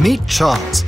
Meet Charles.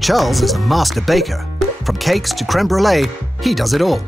Charles is a master baker. From cakes to creme brulee, he does it all.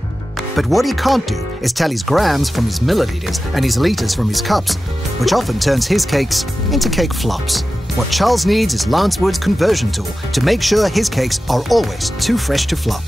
But what he can't do is tell his grams from his milliliters and his liters from his cups, which often turns his cakes into cake flops. What Charles needs is Lancewood's conversion tool to make sure his cakes are always too fresh to flop.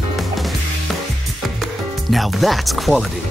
Now that's quality.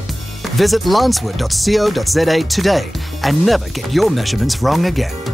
Visit lancewood.co.za today and never get your measurements wrong again.